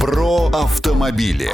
Про автомобили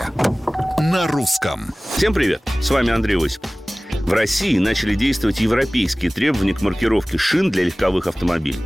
на русском. Всем привет! С вами Андрей Осипов. В России начали действовать европейские требования к маркировке шин для легковых автомобилей.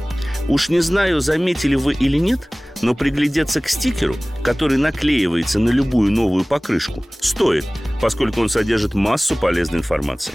Уж не знаю, заметили вы или нет, но приглядеться к стикеру, который наклеивается на любую новую покрышку, стоит, поскольку он содержит массу полезной информации.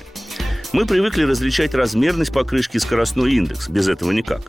Мы привыкли различать размерность покрышки и скоростной индекс. Без этого никак.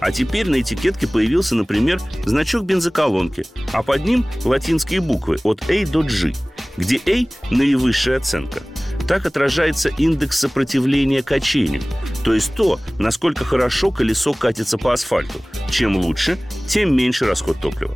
А теперь на этикетке появился, например, значок бензоколонки, а под ним латинские буквы от A до G, где A – наивысшая оценка. Так отражается индекс сопротивления качению, то есть то, насколько хорошо колесо катится по асфальту. Чем лучше, тем меньше расход топлива.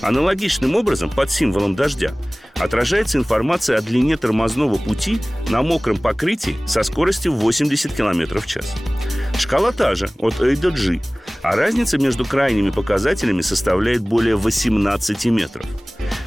Аналогичным образом, под символом дождя, отражается информация о длине тормозного пути на мокром покрытии со скоростью 80 км в час. Шкала та же, от A до G, а разница между крайними показателями составляет более 18 метров.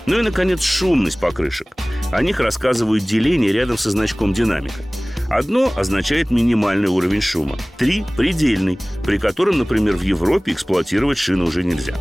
Ну и, наконец, шумность покрышек. О них рассказывают деления рядом со значком динамика. Одно означает минимальный уровень шума, три – предельный, при котором, например, в Европе эксплуатировать шины уже нельзя.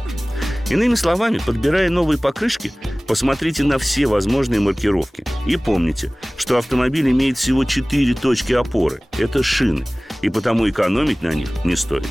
Иными словами, подбирая новые покрышки, посмотрите на все возможные маркировки. И помните, что автомобиль имеет всего 4 точки опоры. Это шины. И потому экономить на них не стоит.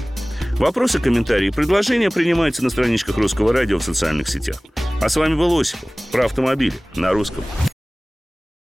Вопросы, комментарии и предложения принимаются на страничках Русского радио в социальных сетях. А с вами был Осипов про автомобили на русском.